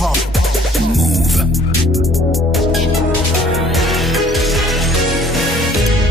Move.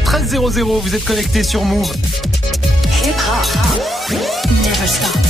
13 vous êtes connecté sur Move. Never stop.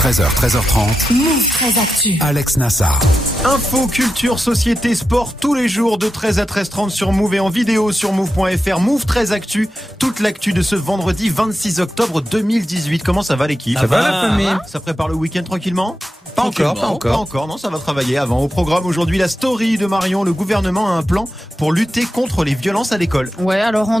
13h, 13h30. Move très actu. Alex Nassar. Info, culture, société, sport, tous les jours de 13 à 13h30 sur Move et en vidéo sur Move.fr. Move 13 Actu, toute l'actu de ce vendredi 26 octobre 2018. Comment ça va l'équipe Ça va la famille Ça prépare le week-end tranquillement? Pas encore, pas Pas encore. encore, non, ça va travailler avant. Au programme aujourd'hui, la story de Marion. Le gouvernement a un plan pour lutter contre les violences à l'école. Ouais, alors en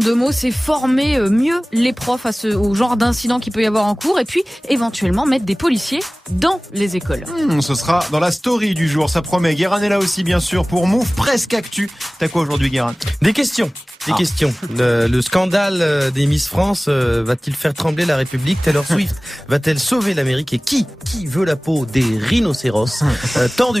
deux mots, c'est former euh, mieux les profs à ce, au genre d'incident qu'il peut y avoir en cours et puis éventuellement mettre des policiers dans les écoles. Hmm, ce sera dans la story du jour, ça promet. Guérin est là aussi, bien sûr, pour Move Presque Actu. T'as quoi aujourd'hui, Guérin? Des questions. Des Ah. questions. Le, le scandale euh, des Miss France euh, va-t-il faire trembler la République? Taylor Swift va-t-elle sauver l'Amérique? Et qui Qui veut la peau des rhinocéros? Euh, Tant de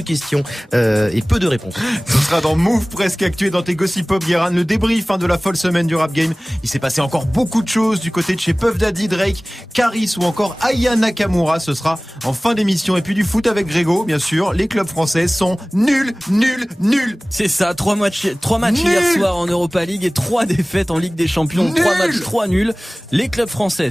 questions euh, et peu de réponses. Ce sera dans Move Presque Actu et dans tes Gossip Pop, Guérin. Le débrief hein, de la folle semaine du rap game. Il s'est passé encore beaucoup de choses du côté de chez Puff Daddy, Drake, Caris ou encore Aya Nakamura. Ce sera en fin d'émission. Et puis du foot avec Grégo, bien sûr. Les clubs français sont nuls, nuls, nuls. C'est ça, trois matchs, trois matchs Nul. hier soir en Europa League et trois défaites en Ligue des Champions. Nul. Trois matchs, trois nuls. Les clubs français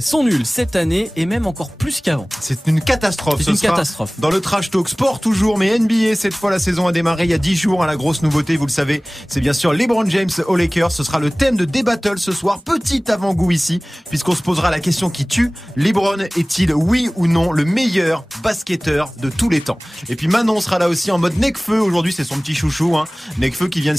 sont nuls cette année et même encore plus qu'avant. C'est une catastrophe. C'est Ce une sera catastrophe. Dans le trash talk sport toujours, mais NBA cette fois la saison a démarré il y a 10 jours. hein, la grosse nouveauté, vous le savez, c'est bien sûr LeBron James aux Lakers. Ce sera le thème de Débattle ce soir. Petit avant-goût ici, puisqu'on se posera la question qui tue. LeBron est-il oui ou non le meilleur basketteur de tous les temps? Et puis Manon sera là aussi en mode Necfeu. Aujourd'hui, c'est son petit chouchou. Hein. Necfeu qui vient de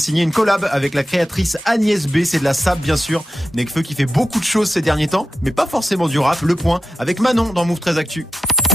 signer une collab avec la créatrice Agnès B. C'est de la sable bien sûr. Necfeu qui fait beaucoup de choses ces derniers temps, mais pas forcément du rap. Le point avec Manon dans Move 13 Actu.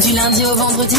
Du lundi au vendredi.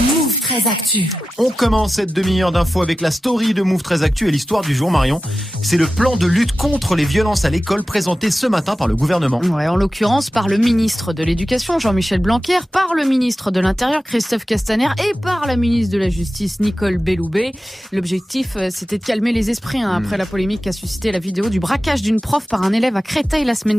Move très actu. On commence cette demi-heure d'infos avec la story de Move très Actu et l'histoire du jour Marion. C'est le plan de lutte contre les violences à l'école présenté ce matin par le gouvernement. Ouais, en l'occurrence par le ministre de l'Éducation, Jean-Michel Blanquer, par le ministre de l'Intérieur, Christophe Castaner, et par la ministre de la Justice, Nicole Belloubet. L'objectif, euh, c'était de calmer les esprits hein, après la polémique qu'a suscité la vidéo du braquage d'une prof par un élève à Créteil la semaine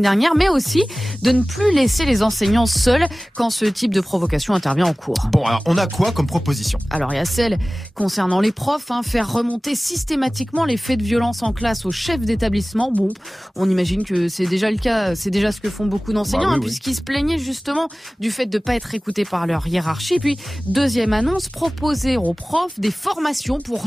dernière, mais aussi de ne plus laisser les enseignants seuls quand ce type de provocation intervient en cours. Bon, alors on a quoi comme proposition? Alors il y a celle concernant les profs, hein, faire remonter systématiquement les faits de violence en classe au chef d'établissement. Bon, on imagine que c'est déjà le cas, c'est déjà ce que font beaucoup d'enseignants, Bah oui, hein, oui. puisqu'ils se plaignaient justement du fait de pas être écoutés par leur hiérarchie. Puis deuxième annonce, proposer aux profs des formations pour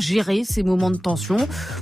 gérer ces moments de tension.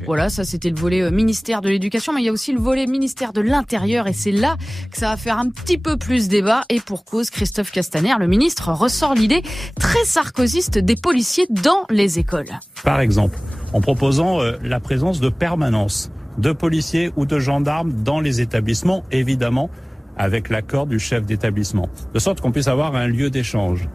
Voilà, ça c'était le volet euh, ministère de l'éducation, mais il y a aussi le volet ministère de l'intérieur, et c'est là que ça va faire un petit peu plus débat. Et pour cause, Christophe Castaner, le ministre, ressort l'idée très sarkozyste des policiers dans les écoles. Par exemple, en proposant euh, la présence de permanence de policiers ou de gendarmes dans les établissements, évidemment avec l'accord du chef d'établissement, de sorte qu'on puisse avoir un lieu d'échange.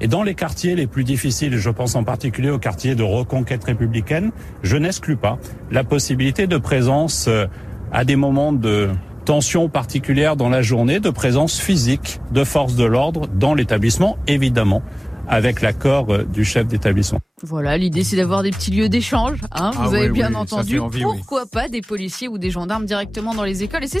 Et dans les quartiers les plus difficiles, je pense en particulier aux quartiers de reconquête républicaine, je n'exclus pas la possibilité de présence euh, à des moments de tension particulière dans la journée, de présence physique de forces de l'ordre dans l'établissement, évidemment avec l'accord euh, du chef d'établissement. Voilà, l'idée c'est d'avoir des petits lieux d'échange. Hein, Ah vous avez oui, bien oui, entendu. oui. Pourquoi pas des policiers ou des gendarmes directement dans les écoles? Et c'est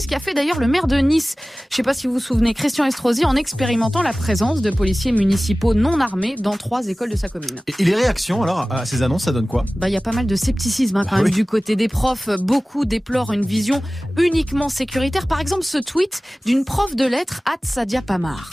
ce qu'a fait d'ailleurs le maire de Nice. Je sais pas si vous vous souvenez, Christian Estrosi, en expérimentant la présence de policiers municipaux non armés dans trois écoles de sa commune. Et- les réactions alors à ces annonces, ça donne quoi? Bah, il y a pas mal de scepticisme hein, quand Ah même du côté des profs. Beaucoup déplorent une vision uniquement sécuritaire. Par exemple, ce tweet d'une prof de lettres, Sadia Pamar.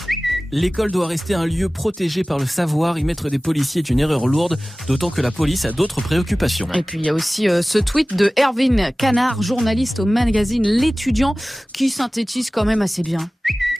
L'école doit rester un lieu protégé par le savoir. Y mettre des policiers est une erreur lourde, d'autant que la police a d'autres préoccupations. Et puis il y a aussi euh, ce tweet de Erwin Canard, journaliste au magazine L'étudiant, qui synthétise quand même assez bien.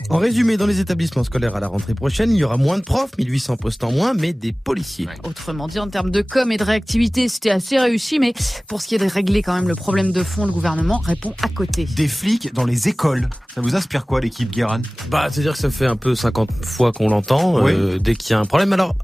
En résumé, dans les établissements scolaires à la rentrée prochaine, il y aura moins de profs, 1800 postes en moins, mais des policiers. Autrement dit, en termes de com et de réactivité, c'était assez réussi, mais pour ce qui est de régler quand même le problème de fond, le gouvernement répond à côté. Des flics dans les écoles. Ça vous inspire quoi l'équipe Guéran Bah, c'est-à-dire que ça fait un peu 50 fois qu'on l'entend Oui. euh, dès qu'il y a un problème. Alors,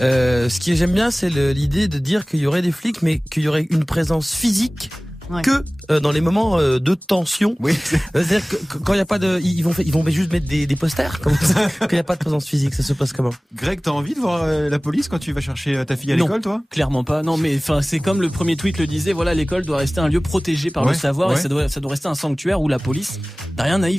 euh, ce qui j'aime bien, c'est l'idée de dire qu'il y aurait des flics, mais qu'il y aurait une présence physique Ouais. que euh, dans les moments euh, de tension. Oui, c'est- Euh, C'est-à-dire que que quand il y a pas de, ils vont, ils vont juste mettre des, des posters comme ça. Quand il y a pas de présence physique, ça se passe comment? Greg, t'as envie de voir euh, la police quand tu vas chercher euh, ta fille à Non. l'école, toi? Clairement pas. Non, mais enfin, c'est comme le premier tweet le disait. Voilà, l'école doit rester un lieu protégé par Ouais, le savoir ouais. et ça doit, ça doit rester un sanctuaire où la police n'a rien à y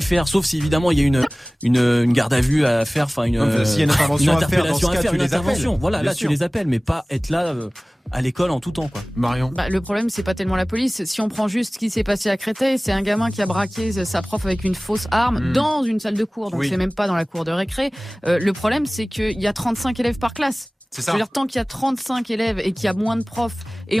faire, sauf si évidemment il y a une, une, une garde à vue à faire, enfin une, Non, y a une intervention une à faire, dans interpellation ce cas, à faire, tu une les appelles. Voilà, Bien là sûr. tu les appelles, mais pas être là euh, à l'école en tout temps, quoi. Marion. Bah, le problème, c'est pas tellement la police. Si on prend juste ce qui s'est passé à Créteil, c'est un gamin qui a braqué sa prof avec une fausse arme Mm. dans une salle de cours. Donc Oui. c'est même pas dans la cour de récré. Euh, le problème, c'est qu'il y a 35 élèves par classe. C'est Je ça. veux dire, tant qu'il y a 35 élèves et qu'il y a moins de profs, et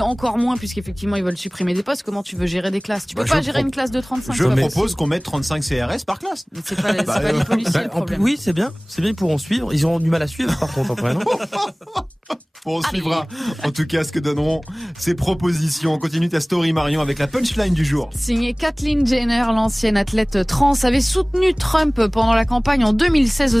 encore moins puisqu'effectivement ils veulent supprimer des postes, comment tu veux gérer des classes? Tu peux Bah, pas je gérer pro- une classe de 35 Je propose possible. qu'on mette 35 CRS par classe. C'est pas, c'est Bah, pas les euh, policiers Bah, le en problème. plus- Oui, c'est bien, c'est bien, ils pourront suivre. Ils auront du mal à suivre par contre après, non? on suivra en tout cas ce que donneront ces propositions. On continue ta story Marion avec la punchline du jour. Signé Kathleen Jenner, l'ancienne athlète trans, avait soutenu Trump pendant la campagne en 2016 aux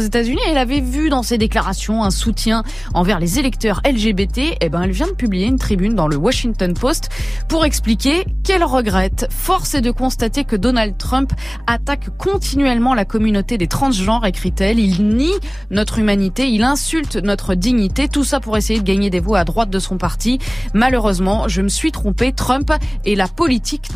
États-Unis. Elle avait vu dans ses déclarations un soutien envers les électeurs LGBT. Eh ben, elle vient de publier une tribune dans le Washington Post pour expliquer qu'elle regrette. Force est de constater que Donald Trump attaque continuellement la communauté des transgenres, écrit-elle. Il nie notre humanité, il insulte notre dignité. Tout ça pour essayer de gagner des voix à droite de son parti. Malheureusement, je me suis trompé. Trump est la politique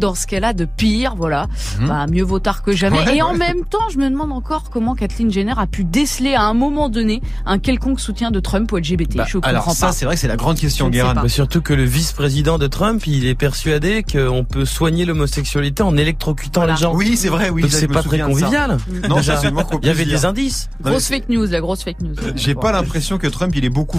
dans ce qu'elle a de pire. Voilà. Mhm. Bah, mieux vaut tard que jamais. Ouais, et en même temps, je me demande encore comment Kathleen Jenner a pu déceler à un moment donné un quelconque soutien de Trump ou LGBT. Bah, je comprends alors ça, pas. c'est vrai que c'est la grande question, Guérin. Bah, Surtout que le vice-président de Trump, il est persuadé qu'on peut soigner l'homosexualité en électrocutant Voilà. les gens. Oui, c'est vrai, oui. Donc c'est pas très convivial. Non, Déjà. ça, c'est moins qu'on Il y avait des indices. Grosse fake news, la grosse fake news. J'ai pas l'impression que Trump, il ait beaucoup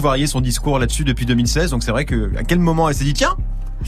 varié son discours là-dessus depuis 2016. Donc c'est vrai que à quel moment elle s'est dit tiens,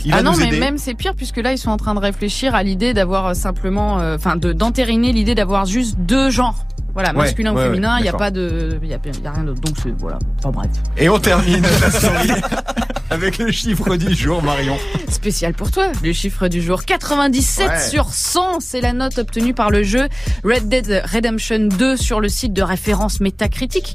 il ah non, mais aider. même c'est pire puisque là ils sont en train de réfléchir à l'idée d'avoir euh, simplement, euh, enfin de d'entériner l'idée d'avoir juste deux genres. Voilà, Ouais, masculin ouais, ou féminin, ouais, il y a d'accord. pas de, il y a, y a rien d'autre. Donc c'est voilà. Enfin bref. Et on termine la story avec le chiffre du jour, Marion. Spécial pour toi, le chiffre du jour 97 Ouais. sur 100, c'est la note obtenue par le jeu Red Dead Redemption 2 sur le site de référence Metacritic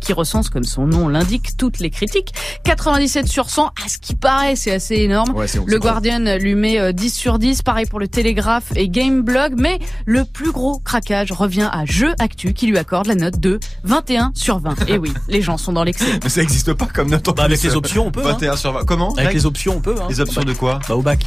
qui recense comme son nom l'indique toutes les critiques. 97 sur 100, à ce qui paraît, c'est assez énorme. Ouais, Le Guardian lui met euh, 10 sur 10, pareil pour le Télégraphe et Gameblog, mais le plus gros craquage revient à Jeux Actu qui lui accorde la note de 21 sur 20. Et oui, les gens sont dans l'excès. Mais ça existe pas comme note en Bah, avec les options, on peut. Hein. 21 sur 20. Comment Avec les options, on peut. Hein. Les options de quoi Bah au bac.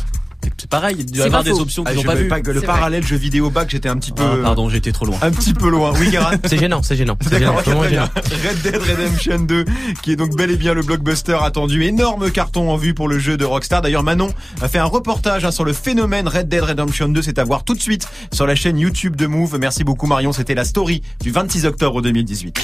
C'est pareil, il doit y avoir des faux. options Ah, qu'ils n'ont je pas vues. le parallèle jeu vidéo bac, j'étais un petit peu. Ah, pardon, été trop loin. Un petit peu loin. Oui, Guérin C'est gênant, c'est gênant. Red Dead Redemption 2, qui est donc bel et bien le blockbuster attendu. Énorme carton en vue pour le jeu de Rockstar. D'ailleurs, Manon a fait un reportage hein, sur le phénomène Red Dead Redemption 2. C'est à voir tout de suite sur la chaîne YouTube de Move. Merci beaucoup Marion. C'était la story du 26 octobre 2018.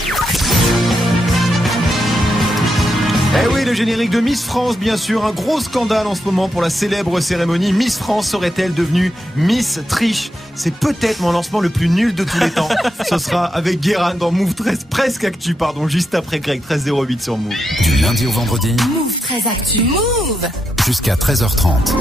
Eh oui, le générique de Miss France, bien sûr. Un gros scandale en ce moment pour la célèbre cérémonie. Miss France serait-elle devenue Miss Triche? C'est peut-être mon lancement le plus nul de tous les temps. Ce sera avec Guérin dans Move 13, presque actu, pardon, juste après Greg, 1308 sur Move. Du lundi au vendredi Move très actu. Move jusqu'à 13h30.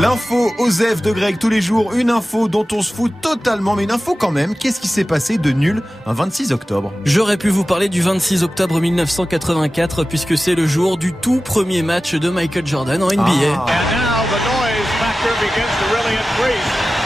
L'info Osef de Greg tous les jours, une info dont on se fout totalement, mais une info quand même. Qu'est-ce qui s'est passé de nul un 26 octobre? J'aurais pu vous parler du 26 octobre 1984 puisque c'est le jour du tout premier match de Michael Jordan en NBA. Ah.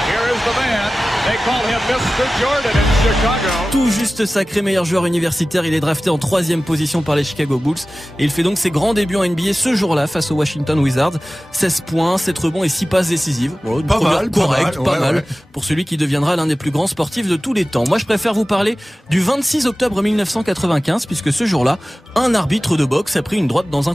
And now the noise factor begins to really increase. Here is the man. They call him Mr. Jordan in Chicago. Tout juste sacré meilleur joueur universitaire, il est drafté en troisième position par les Chicago Bulls et il fait donc ses grands débuts en NBA ce jour-là face aux Washington Wizards. 16 points, 7 rebonds et 6 passes décisives. Voilà, une Pas première mal, pas mal, pas ouais, mal ouais. pour celui qui deviendra l'un des plus grands sportifs de tous les temps. Moi, je préfère vous parler du 26 octobre 1995 puisque ce jour-là, un arbitre de boxe a pris une droite dans un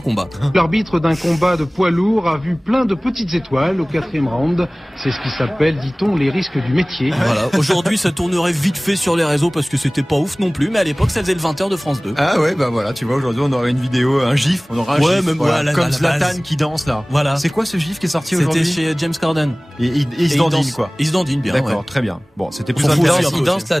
combat. L'arbitre d'un combat de poids lourd a vu plein de petites étoiles au quatrième round. C'est ce qui s'appelle, dit-on, les risques du métier. Voilà. Aujourd'hui, ça tournerait vite fait sur les réseaux parce que c'était pas ouf non plus, mais à l'époque, ça faisait le 20h de France 2. Ah ouais, bah voilà, tu vois, aujourd'hui on aura une vidéo, un gif, on aura un Ouais, gif, même, voilà, la- comme la Zlatan base. qui danse là. Voilà. C'est quoi ce gif qui est sorti C'était aujourd'hui chez James Corden. Et il, il se dandine quoi. Il se dandine bien. D'accord, ouais. très bien. Bon, c'était plus intéressant. il danse la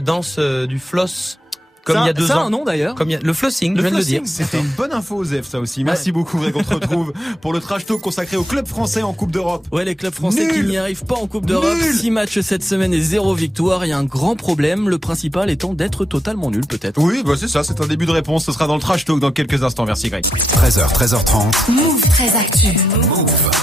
danse euh, du floss. Comme Ça- il y a deux Ça ans. un nom d'ailleurs. Comme il y a le flossing, Le je viens de le flossing. dire. C'était une bonne info, Zef, ça aussi. Merci beaucoup, Greg. On te retrouve pour le trash talk consacré au club français en Coupe d'Europe. Ouais, les clubs français Nul. qui n'y arrivent pas en Coupe d'Europe. Nul. 6 matchs cette semaine et 0 victoire. Il y a un grand problème. Le principal étant d'être totalement nul, peut-être. Oui, bah c'est ça, c'est un début de réponse. Ce sera dans le trash talk dans quelques instants. Merci, Greg. 13h, 13h30. Move très actu.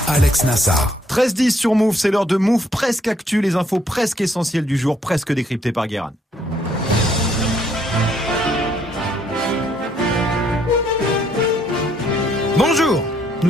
Alex Nassar. 13-10 sur Move, c'est l'heure de Move presque actu, les infos presque essentielles du jour, presque décryptées par Guérin.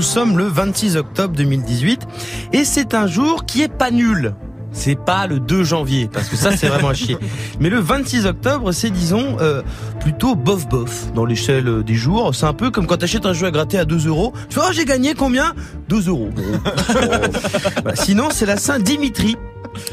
Nous sommes le 26 octobre 2018 et c'est un jour qui est pas nul. C'est pas le 2 janvier, parce que ça c'est vraiment à chier. Mais le 26 octobre, c'est disons euh, plutôt bof bof dans l'échelle euh, des jours. C'est un peu comme quand t'achètes un jeu à gratter à 2 euros. Tu fais oh j'ai gagné combien? 2 euros. Bon. Voilà. Sinon c'est la Saint Dimitri.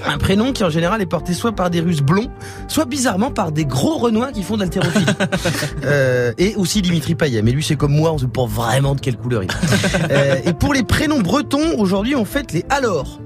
Un prénom qui en général est porté soit par des Russes blonds, soit bizarrement par des gros Renois qui font de l'haltérophilie. Euh, et aussi Dimitri Payet. Mais lui c'est comme moi, on sait pas vraiment de quelle couleur il est. Euh, et pour les prénoms bretons, aujourd'hui on fête les alors.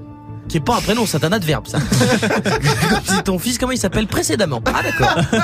Qui est pas un prénom, c'est un adverbe ça. Comme si ton fils, comment il s'appelle précédemment Ah d'accord.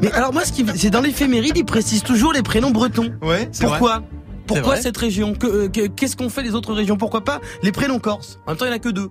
Mais alors moi, ce qui, c'est dans l'éphéméride, ils précisent toujours les prénoms bretons. Ouais, c'est vrai. Pourquoi Pourquoi cette région? Que- euh, que- Qu'est-ce qu'on fait les autres régions? Pourquoi pas les prénoms corses? En même temps, il y en a que deux.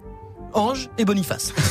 Ange et Boniface.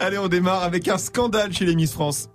Allez, on démarre avec un scandale chez les Miss France.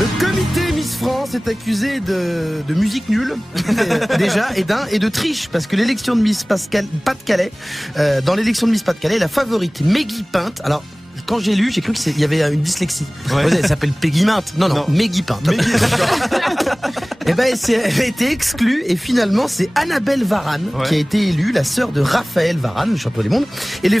Le comité Miss France est accusé de, de musique nulle, euh, déjà, et d'un, et de triche, parce que l'élection de Miss Pascal, Pas-de-Calais, euh, dans l'élection de Miss Pas-de-Calais, la favorite Meggy Pinte, alors, quand j'ai lu, j'ai cru qu'il y avait une dyslexie. Ouais. Elle s'appelle Peggy Minte. Non, non, Non. Meggy Pinte. D'accord. Eh ben, elle, a été exclue et finalement c'est Annabelle Varane Ouais. qui a été élue, la sœur de Raphaël Varane, le champion du monde. Et les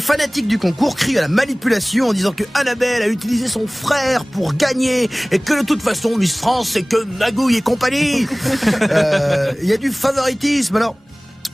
fanatiques du concours crient à la manipulation en disant que Annabelle a utilisé son frère pour gagner et que de toute façon Miss France c'est que Magouille et compagnie. Euh, Il y a du favoritisme. Alors.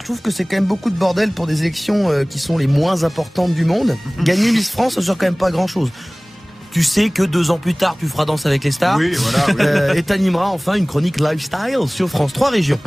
Je trouve que c'est quand même beaucoup de bordel pour des élections euh, qui sont les moins importantes du monde. Gagner Miss France, ça sert quand même pas grand chose. Tu sais que deux ans plus tard, tu feras Danse avec les stars. Oui, voilà. oui. Euh, et t'animeras enfin une chronique lifestyle sur France 3 régions.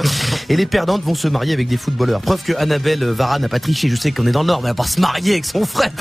Et les perdantes vont se marier avec des footballeurs. Preuve que Annabelle Varane n'a pas triché. Je sais qu'on est dans le Nord, mais elle va pas se marier avec son frère.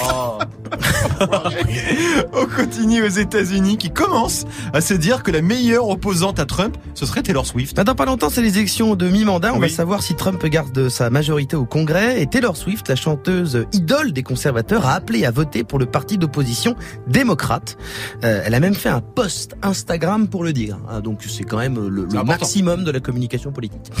On continue aux États-Unis qui commencent à se dire que la meilleure opposante à Trump, ce serait Taylor Swift. Dans pas longtemps, c'est les élections de mi-mandat. On Oui. va savoir si Trump garde sa majorité au Congrès. Et Taylor Swift, la chanteuse idole des conservateurs, a appelé à voter pour le parti d'opposition démocrate. Euh, elle a même fait un post Instagram pour le dire. Ah, donc c'est quand même le, maximum de la communication politique.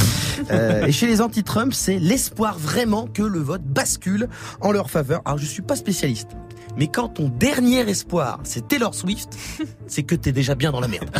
Euh, et chez les anti-Trump, c'est l'espoir vraiment que le vote bascule en leur faveur. Alors je suis pas spécialiste. Mais quand ton dernier espoir, c'est Taylor Swift, c'est que t'es déjà bien dans la merde.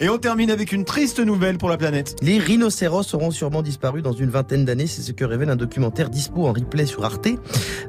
Et on termine avec une triste nouvelle pour la planète. Les rhinocéros auront sûrement disparu dans une vingtaine d'années, c'est ce que révèle un documentaire dispo en replay sur Arte.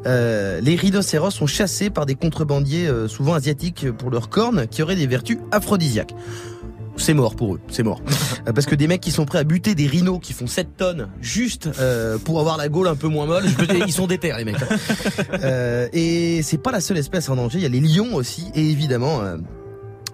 Euh, les rhinocéros sont chassés par des contrebandiers, euh, souvent asiatiques, pour leurs cornes, qui auraient des vertus aphrodisiaques. C'est mort pour eux, c'est mort. Parce que des mecs qui sont prêts à buter des rhinos qui font 7 tonnes juste euh, pour avoir la gaule un peu moins molle, je peux dire, ils sont déter les mecs. Euh, et c'est pas la seule espèce en danger, il y a les lions aussi, et évidemment... euh,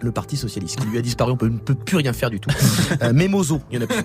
le Parti Socialiste qui lui a disparu, on peut- ne peut plus rien faire du tout. Euh, Mémozo, il y en a plus.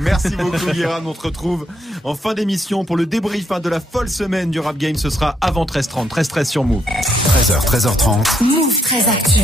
Merci beaucoup Guérin, on te retrouve en fin d'émission pour le débrief de la folle semaine du Rap Game. Ce sera avant 13h30, 13h13 sur Move. 13h, 13h30. Move très actu.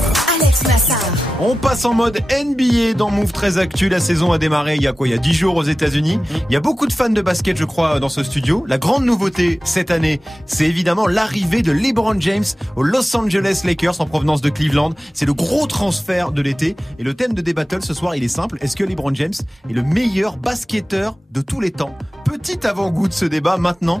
Alex Nassar. On passe en mode NBA dans Move très Actu. La saison a démarré il y a quoi? Il y a 10 jours aux États-Unis. Il y a beaucoup de fans de basket, je crois, dans ce studio. La grande nouveauté cette année, c'est évidemment l'arrivée de LeBron James aux Los Angeles Lakers en provenance de Cleveland. C'est le gros transfert de l'été. Et le thème de débattle ce soir, il est simple. Est-ce que LeBron James est le meilleur basketteur de tous les temps? Petit avant-goût de ce débat maintenant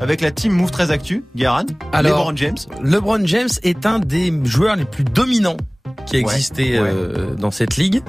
avec la team Move très Actu. Guérin, Alors, LeBron James. LeBron James est un des joueurs les plus dominants qui a Ouais, euh, dans cette ligue.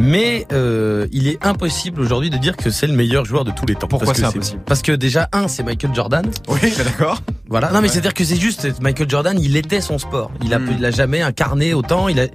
Mais euh, il est impossible aujourd'hui de dire que c'est le meilleur joueur de tous les temps. Pourquoi Parce que c'est impossible? Parce que déjà, un, c'est Michael Jordan. Oui, d'accord. Voilà. Non, mais Ouais. c'est-à-dire que c'est juste, Michael Jordan, il était son sport. Il a, Hmm. il a jamais incarné autant. Il a,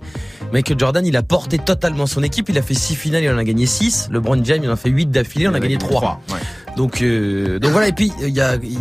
Michael Jordan, il a porté totalement son équipe. Il a fait six finales, il en a gagné six. LeBron James, il en a fait huit d'affilée, on a gagné trois. Ouais. Donc, euh, donc voilà. Et puis il y a, il-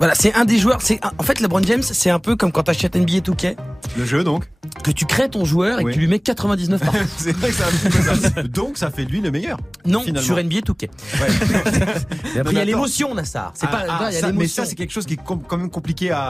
voilà, c'est un des joueurs. C'est en fait LeBron James, c'est un peu comme quand t'achètes NBA 2K. Le jeu donc. Que tu crées ton joueur et Oui. que tu lui mets 99 par c'est vrai que ça. Donc ça fait de lui le meilleur. Non, Finalement. sur NBA Touquet. Ouais. Après, il y a l'émotion, Nassar. C'est Ah, pas, ah, il y a ça, mais ça c'est quelque chose qui est com- quand même compliqué à,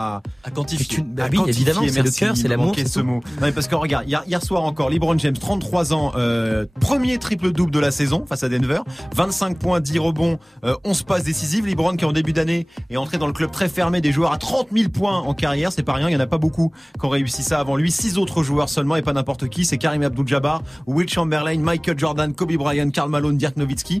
à, À quantifier. Tu- bah à oui, quantifier. évidemment, c'est le cœur, c'est l'amour. c'est ce tout. mot. Non, mais parce que regarde, hier, hier soir encore, LeBron James, 33 ans, euh, premier triple double de la saison face à Denver, 25 points, 10 rebonds, euh, 11 passes décisives. LeBron qui en début d'année est entré dans le club très fermé des joueurs à 30 000 points en carrière, c'est pas rien. Il y en a pas beaucoup qui ont réussi ça avant lui. Six autres joueurs seulement et pas n'importe qui. C'est Karim Abdul-Jabbar, Will Chamberlain, Michael Jordan, Kobe Bryant, Karl Malone, Dirk Nowitzki,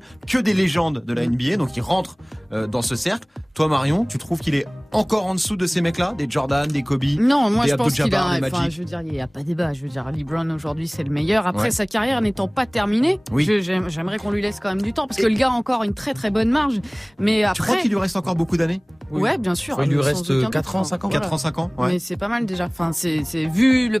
que des légendes de la NBA. Donc il rentre euh, dans ce cercle. Toi Marion, tu trouves qu'il est encore en dessous de ces mecs-là, des Jordan, des Kobe? Non, moi Des je pense qu'il Abdul-Jabbar, a. des Enfin, Magic? je veux dire, il n'y a pas débat. Je veux dire, LeBron aujourd'hui c'est le meilleur. Après Ouais. sa carrière n'étant pas terminée, Oui. j'aimerais qu'on lui laisse quand même du temps parce Et- que le gars a encore une très très bonne marge. Mais Tu crois après, qu'il lui reste encore beaucoup d'années? Ouais, bien sûr. Il lui reste aucun 4 doute. ans, 5 ans. Voilà. 4 ans, 5 ans ouais. Mais c'est pas mal déjà. Enfin, c'est c'est- vu le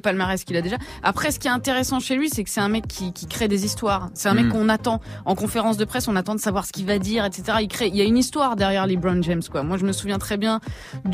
palmarès qu'il a déjà. Après, ce qui est intéressant chez lui, c'est que c'est un mec qui, qui crée des histoires. C'est un Mm. mec qu'on attend en conférence de presse, on attend de savoir ce qu'il va dire, etc. Il crée. Il y a une histoire derrière LeBron James, quoi. Moi, je me souviens très bien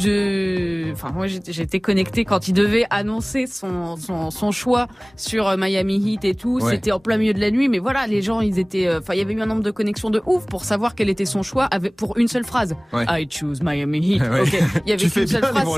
de. Enfin, moi, j'étais connecté quand il devait annoncer son son, son choix sur euh, Miami Heat et tout. Ouais. C'était en plein milieu de la nuit, mais voilà, les gens, ils étaient. euh, Enfin, il y avait eu un nombre de connexions de ouf pour savoir quel était son choix avec pour une seule phrase. Ouais. I choose Miami Heat. Ouais. Il y avait qu'une seule phrase.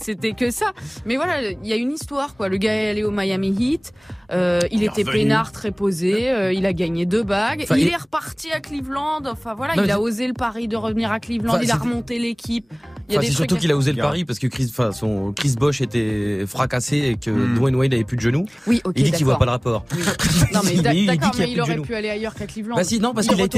C'était que ça. Mais voilà, il y a une histoire quoi. Le gars est allé au Miami Heat, euh, il, était revenu. peinard, très posé, euh, il a gagné deux bagues, Enfin, il, il- est reparti à Cleveland. Enfin voilà, Non, il a osé le pari de revenir à Cleveland, Enfin, il a remonté l'équipe. Enfin, c'est surtout qu'il a osé le pari parce que Chris, enfin, son Chris Bosch était fracassé et que Hmm. Dwayne Wade avait plus de genoux. Oui, il dit qu'il voit pas le rapport. Oui. Non mais Mais il mais il aurait genoux. pu aller ailleurs qu'à Cleveland. Bah si, non, parce il qu'il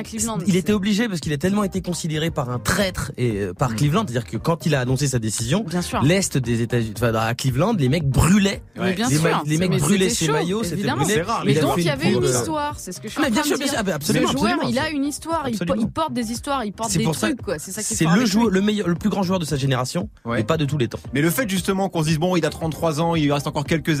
Cleveland. il était obligé parce qu'il a tellement été considéré par un traître et euh, Hmm. par Cleveland, c'est-à-dire que quand il a annoncé sa décision, l'est des États-Unis, enfin, à Cleveland, les mecs brûlaient. Mais bien les, sûr. ma- les mecs Mais brûlaient ses chaud, maillots, c'était rare, Mais Il a donc il y une avait une histoire, c'est ce que je suis Mais en bien train sûr, de bien dire. sûr, absolument, Le joueur, il a une histoire, il, porte des histoires, il porte C'est des pour ça- trucs quoi. C'est ça qui est C'est le joueur, le meilleur, le plus grand joueur de sa génération, mais pas de tous les temps. Mais le fait justement qu'on se dise bon, il a 33 ans, il lui reste encore quelques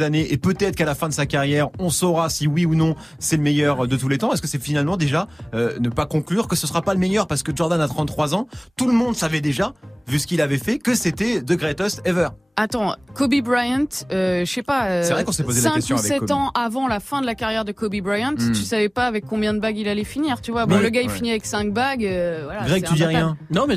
années, et peut-être qu'à la fin de sa carrière, on saura si oui ou non c'est le meilleur de tous les temps. Est-ce que c'est finalement déjà euh, ne pas conclure que ce sera pas le meilleur parce que Jordan a 33 ans, tout le monde savait déjà, vu ce qu'il avait fait, que c'était the greatest ever. Attends, Kobe Bryant, euh, je sais pas, euh, C'est vrai qu'on s'est posé la 5 question ou avec 7 Kobe. ans avant la fin de la carrière de Kobe Bryant, Hmm. tu savais pas avec combien de bagues il allait finir, tu vois. Bon, Ouais, le gars il ouais. finit avec 5 bagues, euh, voilà. Greg, tu dis rien. Non, mais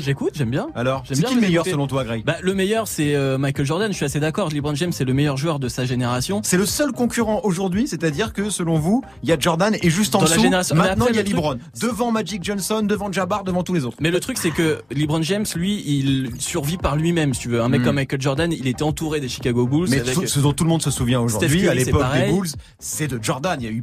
j'écoute, j'aime bien. Alors, c'est bien qui le meilleur selon toi, Greg? Bah, le meilleur, c'est euh, Michael Jordan. Je suis assez d'accord. LeBron James, c'est le meilleur joueur de sa génération. C'est le seul concurrent aujourd'hui, c'est-à-dire que selon vous, il y a Jordan et juste en Dans la dessous, génération- mais maintenant il y a LeBron. Devant Magic Johnson, devant Jabbar, devant tous les autres. Mais le truc, c'est que LeBron James, lui, il survit par lui-même, si tu veux. Un mec Mm. comme Michael Jordan, il était entouré des Chicago Bulls. Mais avec- ce, dont tout le monde se souvient aujourd'hui, à l'époque des. Bulls, c'est de Jordan. Il y a eu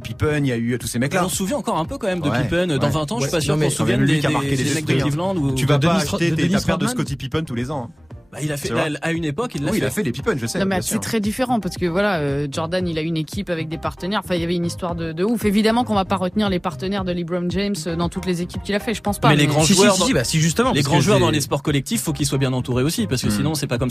Pippen, il y a eu tous ces mecs-là. on se souvient encore un peu quand même de Ouais, Pippen. Dans ouais. 20 ans, je suis pas sûr qu'on se souvienne des, qui a marqué des- les des mecs de. Cleveland. Ou... Tu vas de pas acheter ta paire de Scottie Pippen tous les ans. hein. Bah, il a fait, vrai. à une époque, il l'a Oui, il a fait des Pippen, je sais. Non mais c'est très différent parce que voilà, euh, Jordan il a une équipe avec des partenaires. Enfin il y avait une histoire de, de ouf. Évidemment qu'on va pas retenir les partenaires de LeBron James euh, dans toutes les équipes qu'il a fait. Je pense pas. Mais les grands Si, joueurs si, dans- si, bah, si, justement. Les grands joueurs dans les sports collectifs, faut qu'ils soient bien entourés aussi, parce que Hmm. sinon c'est pas comme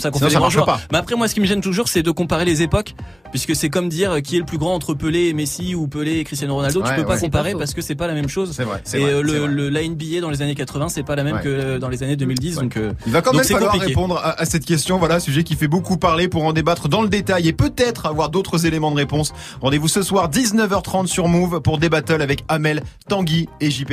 ça qu'on fait ça les grands joueurs. pas. Mais après, moi, ce qui me gêne toujours, c'est de comparer les époques, puisque c'est comme dire euh, qui est le plus grand entre Pelé et Messi ou Pelé et Cristiano Ronaldo. Ouais, tu peux pas ouais. comparer pas parce que c'est pas la même chose. C'est vrai. c'est Et vrai, euh, c'est le, vrai. le la NBA dans les années 80, c'est pas la même que dans les années 2010. Ouais. Donc, Il va quand même falloir répondre à, cette question. Voilà, sujet qui fait beaucoup parler pour en débattre dans le détail et peut-être avoir d'autres éléments de réponse. Rendez-vous ce soir 19h30 sur Move pour des battles avec Amel, Tanguy et JP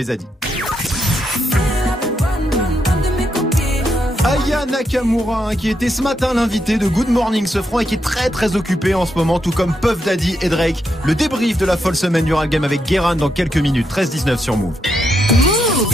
Zadi. Aya Nakamura, hein, qui était ce matin l'invité de Good Morning ce franc et qui est très très occupé en ce moment, tout comme Puff Daddy et Drake. Le débrief de la folle semaine du game avec Guérin dans quelques minutes. 13-19 sur Move.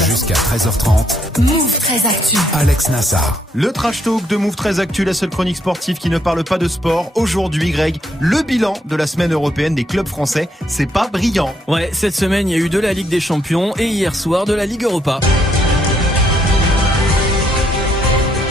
Jusqu'à 13h30, Move très actu. Alex Nassar. Le trash talk de Move très actu, la seule chronique sportive qui ne parle pas de sport. Aujourd'hui, Greg, le bilan de la semaine européenne des clubs français, c'est pas brillant. ouais, cette semaine, il y a eu de la Ligue des Champions et hier soir de la Ligue Europa.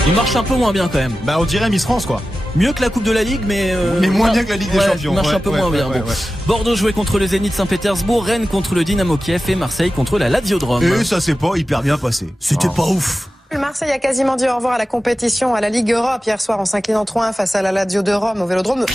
Il marche un peu moins bien quand même. Bah, on dirait Miss France, quoi. Mieux que la Coupe de la Ligue, mais euh, Mais moins bien que la Ligue des ouais, Champions. il marche Ouais, un peu ouais, moins ouais, bien. ouais, bon. ouais. Bordeaux jouait contre le Zénith Saint-Pétersbourg, Rennes contre le Dynamo Kiev et Marseille contre la Ladiodrome. Et ça s'est pas hyper bien passé. C'était Oh. pas ouf. Marseille a quasiment dit au revoir à la compétition à la Ligue Europe hier soir en s'inclinant 3-1 face à la Lazio de Rome au Vélodrome.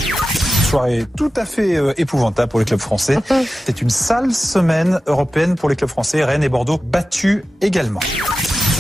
soirée tout à fait euh, épouvantable pour les clubs français. C'est une sale semaine européenne pour les clubs français. Rennes et Bordeaux battus également.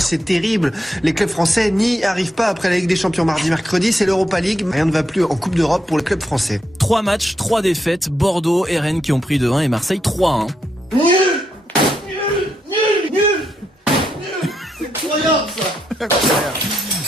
C'est terrible. Les clubs français n'y arrivent pas après la Ligue des Champions mardi, mercredi. C'est l'Europa League. Rien ne va plus en Coupe d'Europe pour les clubs français. Trois matchs, trois défaites. Bordeaux et Rennes qui ont pris 2-1 et Marseille 3-1.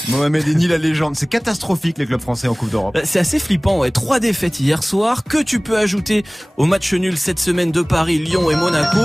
Mohamed Eni, la légende. C'est catastrophique les clubs français en Coupe d'Europe. Bah, C'est assez flippant, ouais. Trois défaites hier soir que tu peux ajouter au match nul cette semaine de Paris, Lyon et Monaco.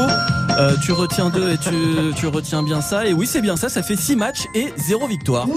Euh, tu retiens deux et tu, tu retiens bien ça. Et oui, c'est bien ça. Ça fait six matchs et zéro victoire.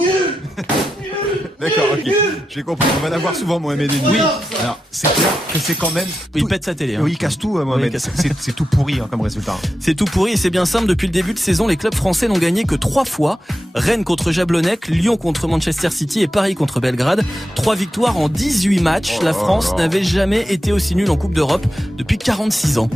D'accord, ok. J'ai compris. On va l'avoir souvent, Mohamed Eni. Oui. Alors, c'est clair que c'est quand même. Il pète sa télé. hein. Oui, il casse tout, euh, Mohamed. Oui, c'est tout pourri hein, comme résultat. C'est tout pourri et c'est bien simple. Depuis le début de saison, les clubs français n'ont gagné que trois fois. Rennes contre Jablonec, Lyon contre Manchester City et Paris contre Belgrade. Trois victoires en 18 matchs. La France n'avait jamais été aussi nulle en Coupe d'Europe depuis 46 ans.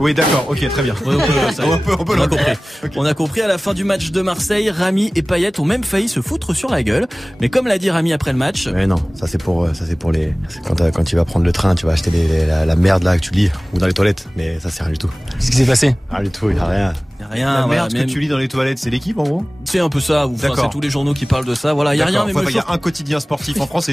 Oui, d'accord, ok, très bien. Ouais, on peut- ça y est. On peut- on peut On a compris. On a compris à la fin du match de Marseille, Rami et Payet ont même failli se foutre sur la gueule. Mais comme l'a dit Rami après le match, Mais non, ça c'est pour, euh, ça c'est pour les. Quand, t'as- quand tu vas prendre le train, tu vas acheter les- les- la, la merde là que tu lis ou dans les toilettes. Mais ça c'est rien du tout. Qu'est-ce qui s'est passé? Rien du tout, y a rien. y a rien. La voilà, merde même- que tu lis dans les toilettes, c'est l'équipe en gros? C'est un peu ça. ou enfin. C'est tous les journaux qui parlent de ça. Voilà, il y a rien. D'accord. Mais Enfin, me Il y a un quotidien sportif en France, c'est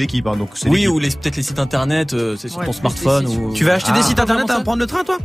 l'équipe. Hein, donc c'est Oui, l'équipe. ou les- peut-être les sites internet, euh, c'est sur Ouais, ton smartphone. Ou... Tu vas acheter Ah. des sites internet à prendre le train, toi?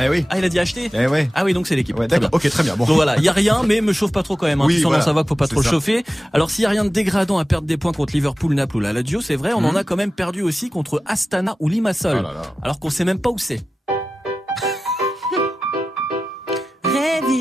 Eh oui. Ah, il a dit acheter? Eh ouais. Ah oui, donc c'est l'équipe. Ouais, d'accord. Ok, très bien. Bon. Donc voilà, il y a rien, mais me chauffe pas trop quand même. Hein. Oui, voilà. ça va, faut pas trop ça. chauffer. Alors s'il y a rien de dégradant à perdre des points contre Liverpool, Naples ou la Lazio, c'est vrai, on en a quand même perdu aussi contre Astana ou Limassol. Oh. Alors qu'on sait même pas où c'est.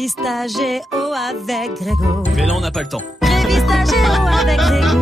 Révista Géo avec Grégo. Mais là, on n'a pas le temps. Révista Géo avec Grégo.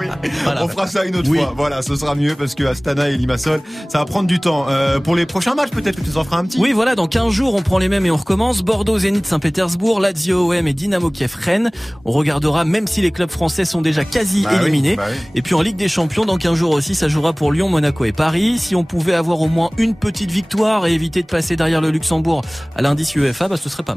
Oui. Voilà. On fera ça une autre Oui. fois. Voilà, ce sera mieux parce que Astana et Limassol, ça va prendre du temps. Euh, pour les prochains matchs, peut-être que tu en feras un petit. Oui, voilà, dans 15 jours, on prend les mêmes et on recommence. Bordeaux, Zénith, Saint-Pétersbourg, Lazio, OM et Dynamo Kiev, Rennes. On regardera même si les clubs français sont déjà quasi Bah oui, éliminés. bah oui. Et puis en Ligue des Champions, dans 15 jours aussi, ça jouera pour Lyon, Monaco et Paris. Si on pouvait avoir au moins une petite victoire et éviter de passer derrière le Luxembourg à l'indice UEFA, bah, ce serait pas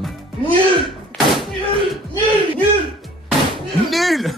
mal. Nul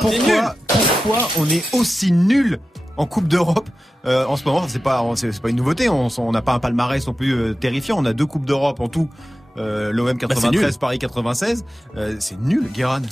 Pourquoi, pourquoi on est aussi nul en Coupe d'Europe euh, en ce moment C'est pas, c'est pas une nouveauté. On n'a pas un palmarès non plus euh, terrifiant. On a deux Coupes d'Europe en tout. Euh, L'OM Bah, c'est 93, nul. Paris 96. Euh, c'est nul, Guérin.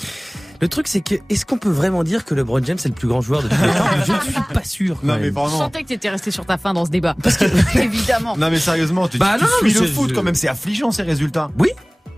Le truc, c'est que, est-ce qu'on peut vraiment dire que LeBron James est le plus grand joueur de tous les temps Je ne suis pas sûr. quand Non mais même. Je vraiment. sentais que t'étais resté sur ta fin dans ce débat. Évidemment. Non mais sérieusement, tu, Bah tu non, suis mais le foot je- quand même. C'est affligeant ces résultats. Oui.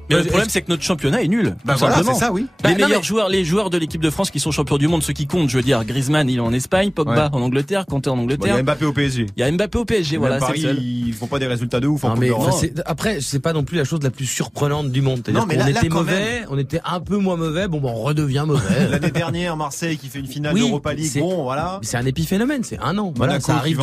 Mais Euh, le problème, c'est que notre championnat est nul. Bah voilà, c'est ça, oui. Bah, les non, meilleurs mais- joueurs, les joueurs de l'équipe de France qui sont champions du monde, ceux qui comptent, je veux dire, Griezmann, il est en Espagne, Pogba Ouais. en Angleterre, Kanté en Bon, Il Angleterre. y a Mbappé au PSG. Il y a Mbappé au PSG, Même voilà, c'est Paris, ils font pas des résultats de ouf en Non, mais enfin, après, c'est pas non plus la chose la plus surprenante du monde. Non, mais là, était mauvais, on était un peu moins mauvais. Bon, bon, on redevient mauvais. L'année dernière, Marseille qui fait une finale Oui, d'Europa League. c'est- Bon, voilà. c'est un épiphénomène, c'est un an. Voilà, ça arrive de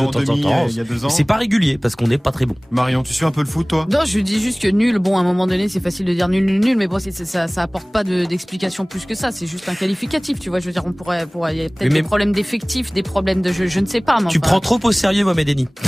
temps en temps. C'est pas régulier parce qu'on n'est pas très bon. Marion, tu suis un peu le foot, toi? Non, je dis juste que nul. Bon, à un moment donné, c'est facile de dire nul, nul, nul, mais bon, c'est- c'est- ça, ça apporte pas de- d'explication plus que ça. C'est juste un qualificatif, tu vois. Je veux dire, on pourrait, pourrait- il y a peut-être Mais des problèmes d'effectifs, des problèmes de jeu, je ne sais pas. Mais Tu enfin, prends trop au sérieux Mohamed Eni.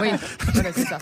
Oui, voilà, c'est ça.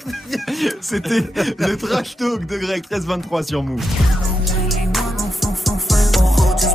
C'était le trash talk de Greg 1323 sur Move.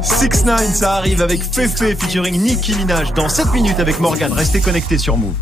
6 9 ça arrive avec Fefe featuring Nicki Minaj dans 7 minutes avec Morgan. Restez connectés sur Move.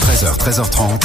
13h, 13h30.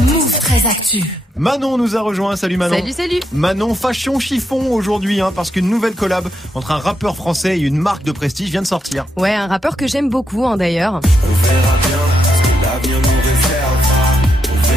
Move très actu. Manon nous a rejoint. Salut Manon. Salut, salut. Manon fashion chiffon aujourd'hui hein, parce qu'une nouvelle collab entre un rappeur français et une marque de prestige vient de sortir. Ouais, un rappeur que j'aime beaucoup hein, d'ailleurs.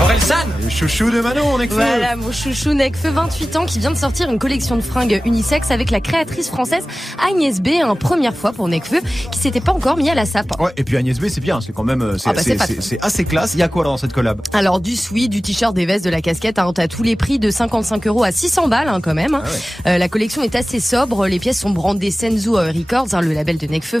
Orelsan Le chouchou de Manon, on est que Voilà, mon chouchou Nekfeu, 28 ans, qui vient de sortir une collection de fringues unisex avec la créatrice française Agnès B, un première fois pour Nekfeu, qui s'était pas encore mis à la sape. Ouais, et puis Agnès B, c'est bien, c'est quand même euh, c'est Ah bah, c'est- c'est pas c'est- trop. c'est assez classe. Il y a quoi là dans cette collab? Alors du sweat, du t-shirt, des vestes, de la casquette, hein, t'as tous les prix de 55 euros à 600 balles hein, quand même. hein. Euh, la collection est assez sobre, les pièces sont brandées Senzu euh, Records, hein, le label de Nekfeu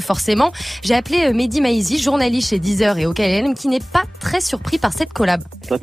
forcément. J'ai appelé euh, Mehdi Maizi, journaliste chez Deezer et OKLM, qui n'est pas très surpris par cette collab.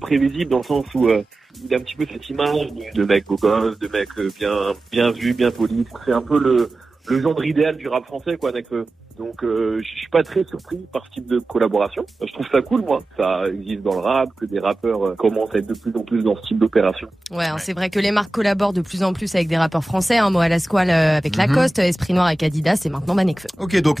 Prévisible dans le sens où euh, il a un petit peu cette image de, mec beau gosse, de mec euh, bien bien vu, bien poli. C'est un peu le le genre idéal du rap français quoi, Nekfeu. Donc euh, je suis pas très surpris par ce type de collaboration. Je trouve ça cool moi. Ça existe dans le rap, que des rappeurs euh, commencent à être de plus en plus dans ce type d'opération. Ouais, hein, c'est vrai que les marques collaborent de plus en plus avec des rappeurs français, hein, Moa Lasquale euh, avec Mhm. Lacoste, Esprit Noir avec Adidas et maintenant bah, Nekfeu. Ok, donc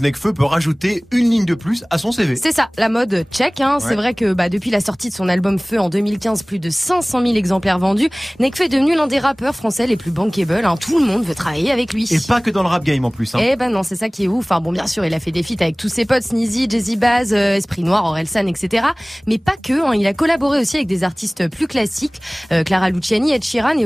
Nekfeu peut rajouter une ligne de plus à son CV. C'est ça, la mode check. Hein. Ouais. C'est vrai que bah, depuis la sortie de son album Feu en 2015, plus de 500 000 exemplaires vendus, Nekfeu est devenu l'un des rappeurs français les plus bankable. Hein. Tout le monde veut travailler avec lui. Et pas que dans le rap game en plus. Hein. Eh ben non, c'est ça qui est ouf. Enfin bon, bien sûr, il a fait des feats avec tous ses potes, Sneezy, Jazzy Baz, euh, Esprit Noir, Orelsan, etc. Mais pas que. hein. Il a collaboré aussi avec des artistes plus classiques, euh, Clara Luciani, Ed Sheeran et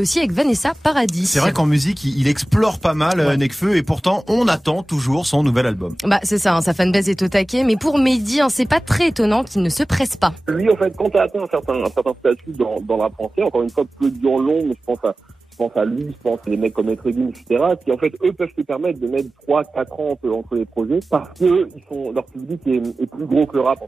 aussi avec Vanessa Paradis. C'est vrai qu'en musique, il, il explore pas mal euh, Nekfeu et pourtant on attend toujours son nouvel album. Bah c'est ça, hein, sa fanbase est au taquet. Mais pour Mehdi, hein, c'est pas très étonnant qu'il ne se presse pas. Lui, en fait, quand tu as atteint un certain, un certain statut dans, dans la français, encore une fois, peu dur long, mais je pense à, je pense à lui, je pense à des mecs comme Maître Gims, etc., qui, en fait, eux peuvent se permettre de mettre 3, 4 ans entre, entre les projets parce que ils sont, leur public est, est plus gros que le rap, en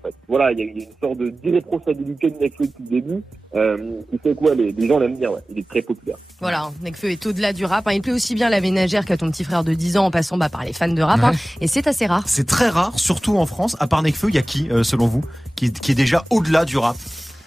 fait. Voilà, il y a, il y a une sorte de d'irréprochabilité de Nekfeu depuis le début, euh, qui fait quoi, les, les gens l'aiment bien, ouais. Il est très populaire. Voilà, Nekfeu est au-delà du rap. hein. Il plaît aussi bien la ménagère qu'à ton petit frère de 10 ans en passant bah, par les fans de rap. hein. Et c'est assez rare. C'est très rare, surtout en France. À part Nekfeu, il y a qui, euh, selon vous, qui, qui est déjà au-delà du rap?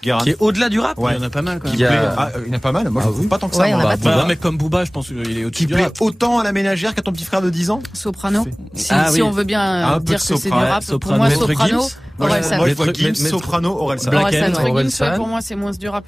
Guérin Qui est au-delà du rap Ouais. Il y en a pas mal quand même. Il y a- ah, euh, il y en a pas mal. Moi, je trouve pas tant que ça. Ouais, il y en a moi. Bah, un mec comme Booba, je pense qu'il est au-dessus qui du plaît rap. autant à la ménagère qu'à ton petit frère de 10 ans Soprano. Si, Ah si oui. on veut bien euh, Un peu dire que c'est du Soprano, rap, Soprano. pour moi Maître Soprano, Orelsan. Soprano, Orelsan. Black Orelsan, pour moi c'est moins du rap.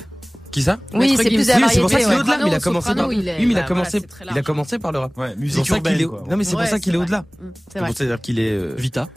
Qui ça Oui, c'est plus de la Oui, c'est pour ça qu'il est au-delà, mais il a commencé par, il est- oui, mais il a bah, commencé, il a par le rap. Ouais, C'est musique pour ça qu'il urbaine. non mais c'est pour ça qu'il est au-delà. C'est C'est vrai. pour ça qu'il est, euh, Vita.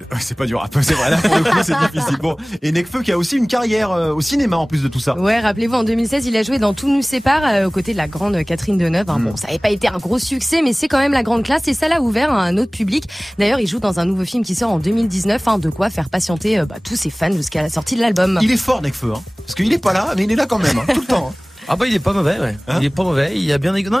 C'est pas du rap, c'est vrai. Là, pour le coup, c'est difficile. Bon, et Nekfeu qui a aussi une carrière euh, au cinéma en plus de tout ça. Ouais, rappelez-vous, en 2016, il a joué dans Tout nous sépare euh, aux côtés de la grande Catherine Deneuve. Hein. Mm. Bon, ça n'avait pas été un gros succès, mais c'est quand même la grande classe et ça l'a ouvert à un autre public. D'ailleurs, il joue dans un nouveau film qui sort en 2019, hein, de quoi faire patienter euh, bah, tous ses fans jusqu'à la sortie de l'album. Il est fort Nekfeu, hein, parce qu'il est pas là, mais il est là quand même, hein, tout le temps. Ah bah il est pas mauvais, ouais. Hein il est pas mauvais. Il a bien non,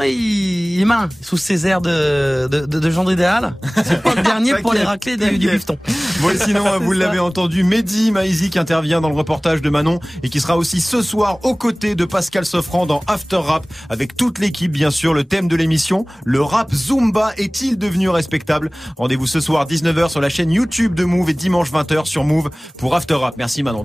il, il est malin. Sous ses airs de de, de, de genre idéal. C'est pas le dernier pour les racler du T'inquiète. bifton. Bon, et sinon, vous l'avez entendu, Mehdi Maizi qui intervient dans le reportage de Manon et qui sera aussi ce soir aux côtés de Pascal Sofran dans After Rap avec toute l'équipe, bien sûr. Le thème de l'émission, le rap Zumba est-il devenu respectable? Rendez-vous ce soir 19h sur la chaîne YouTube de Move et dimanche 20h sur Move pour After Rap. Merci Manon.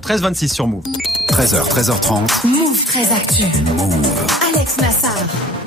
13h26 sur Move. 13h, 13h30. Move très actu. Alex Nassar.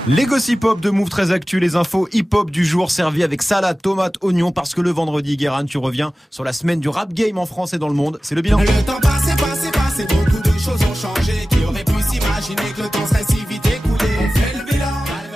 Les gossip hop de Move très actu, les infos hip-hop du jour servis avec salade, tomate, oignon parce que le vendredi, Guérin, tu reviens sur la semaine du rap game en France et dans le monde. C'est le bilan. Le temps passé, passé, passé, beaucoup de choses ont changé. Qui aurait pu s'imaginer que le temps serait si vite écoulé On fait le bilan.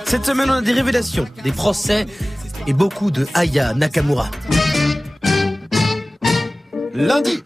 Cette semaine, on a des révélations, des procès et beaucoup de Aya Nakamura. Lundi.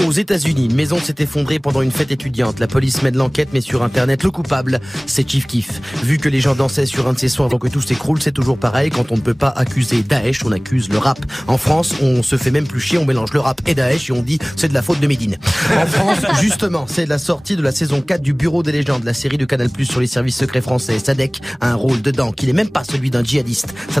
Aux États-Unis, une maison s'est effondrée pendant une fête étudiante. La police mène l'enquête, mais sur Internet, le coupable, c'est Chief Keef. Vu que les gens dansaient sur un de ses sons avant que tout s'écroule, c'est toujours pareil. Quand on ne peut pas accuser Daesh, on accuse le rap. En France, on se fait même plus chier, on mélange le rap et Daesh et on dit c'est de la faute de Médine. En France, justement, c'est la sortie de la saison 4 du Bureau des légendes, la série de Canal Plus sur les services secrets français. Sadek a un rôle dedans qui n'est même pas celui d'un djihadiste. Ça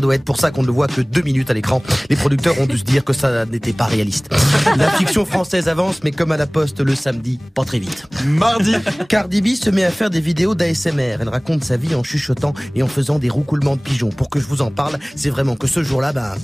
doit être pour ça qu'on ne le voit que deux minutes à l'écran. Les producteurs ont dû se dire que ça n'était pas réaliste. La fiction française avance, mais comme à la poste le samedi, pas très vite. Mardi. Cardi B se met à faire des vidéos d'ASMR. Elle raconte sa vie en chuchotant et en faisant des roucoulements de pigeons. Pour que je vous en parle, c'est vraiment que ce jour-là, bah,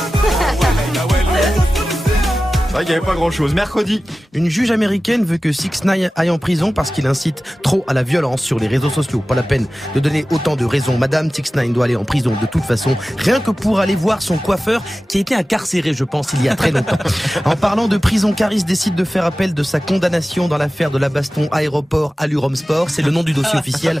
C'est vrai qu'il n'y avait pas grand chose. Mercredi. Une juge américaine veut que 6 9 aille en prison parce qu'il incite trop à la violence sur les réseaux sociaux. Pas la peine de donner autant de raisons. Madame 6 9 doit aller en prison de toute façon, rien que pour aller voir son coiffeur qui a été incarcéré, je pense, il y a très longtemps. En parlant de prison, Caris décide de faire appel de sa condamnation dans l'affaire de la baston aéroport Alurom Sport. C'est le nom du dossier officiel.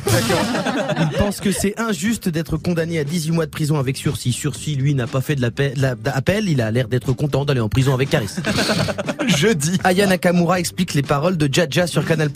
Il pense que c'est injuste d'être condamné à 18 mois de prison avec sursis. Sursis, lui, n'a pas fait de l'appel. Il a l'air d'être content d'aller en prison avec Caris. Jeudi. Aya Nakamura explique les paroles de Jaja sur Canal+.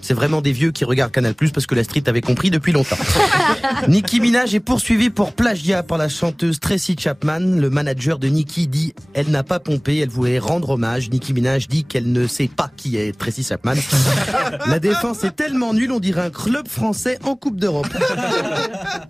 C'est vraiment des vieux qui regardent Canal+, parce que la street avait compris depuis longtemps. Nicki Minaj est poursuivie pour plagiat par la chanteuse Tracy Chapman. Le manager de Nicki dit elle n'a pas pompé, elle voulait rendre hommage. Nicki Minaj dit qu'elle ne sait pas qui est Tracy Chapman. La défense est tellement nulle, on dirait un club français en Coupe d'Europe.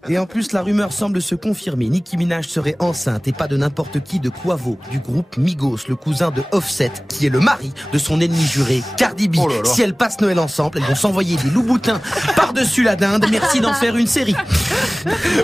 Et en plus, la rumeur semble se confirmer. Nicki Minaj serait enceinte et pas de n'importe qui de Quavo, du groupe Migos, le cousin de Offset, qui est le mari de son ennemi juré, Cardi B. Oh là là. Si elles passent Noël ensemble, elles vont s'envoyer des loups boutins par-dessus la dinde. Merci d'en faire une série.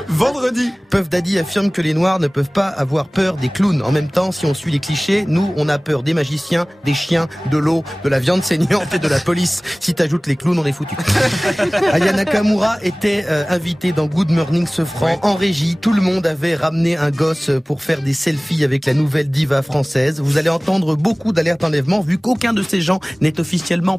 Vendredi. Puff Daddy affirme que les Noirs ne peuvent pas avoir peur des clowns. En même temps, si on suit les clichés, nous, on a peur des magiciens, des chiens, de l'eau, de la viande saignante et de la police. Si t'ajoutes les clowns, on est foutu. Aya Nakamura était euh, invitée dans Good Morning Sofran en régie. Tout le monde avait ramené un gosse pour faire des selfies avec la nouvelle diva française. Vous allez entendre beaucoup d'alertes enlèvement vu qu'aucun de ces gens n'est officiellement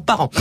parent.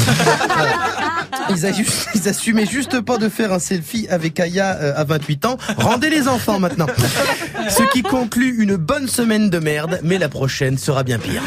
Ils, ils assumaient juste pas de faire un selfie avec Aya euh, à 28 ans. Rendez les enfants maintenant. Ce qui conclut une bonne semaine de merde, mais la prochaine sera bien pire.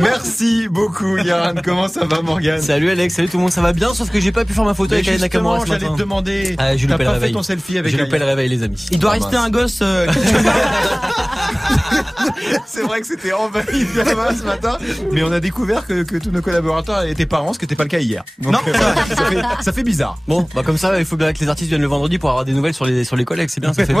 Merci beaucoup, Yaran. Comment ça va, Morgan Salut Alex, salut tout le monde, ça va bien sauf que j'ai pas pu faire ma photo Mais avec Aya Nakamura j'allais te demander. Ah, loupé le pas fait réveil. ton selfie avec J'ai loupé le réveil les amis. Il doit Ah, rester mince. un gosse. euh, C'est vrai que c'était envahi de gamins ce matin, mais on a découvert que, que tous nos collaborateurs étaient parents, ce qui n'était pas le cas hier. Donc, Non. euh, ça, fait, ça fait bizarre. Bon, bah comme ça, il faut bien que les artistes viennent le vendredi pour avoir des nouvelles sur les sur les collègues, c'est bien, ça fait Ouais,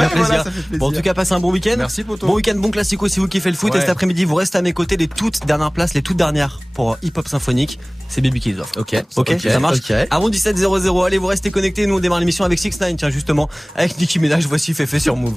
bien plaisir. voilà, ça fait plaisir. Bon, en tout cas, passez un bon week-end. Merci, poto. Bon week-end, bon classico si vous kiffez le foot. Ouais. Et cet après-midi, vous restez à mes côtés les toutes dernières places, les toutes dernières pour Hip Hop Symphonique. C'est Baby les offre. Ok, Ok, ok, ça marche. Avant 17 00, allez, vous restez connectés. Nous, on démarre l'émission avec 6 9 tiens, justement, avec Nicki Minaj. Voici Féfé sur Move.